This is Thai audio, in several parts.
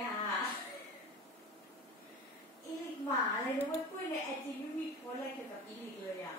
ลิกอะเอลิกหมาอะไรนะเว้ยปุ้ยในไอจีไม่มีโพสต์อะไรเกี่ยวกับเอลิกเลยอะ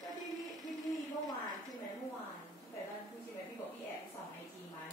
ก็พี่พี่พี่พี่เมื่อวานใช่ไหมเมื่อวานที่ไปบ้านพี่ใช่ไหมพี่บอกพี่แอบไปส่องไอจีมัน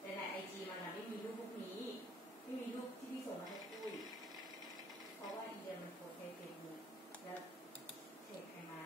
แต่ในไอจีมันอะไม่มีรูปพวกนี้ ไม่มีรูปที่พี่ส่งมาให้ปุ้ย เพราะว่าอีเดียมันโพสต์ในเฟซบุ๊กแล้วเทคใครมา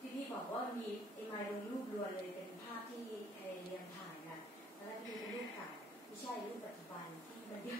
ที่ พี่บอกว่ามีไอ้ไมล์ลงรูปรวยเลยเป็นภาพที่ไอเรียมถ่ายนะแล้วก็พี่เป็นรูปเก่าไม่ใช่รูปปัจจุบันที่มันเดีย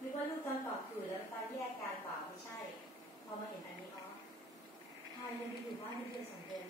นึกว่ารูปตอนต่อคือแล้วตอนแยกการเปล่าไม่ใช่ พอมาเห็นอันนี้อ๋อใช่ยังไปอยู่บ้านเพื่อนสองเดือน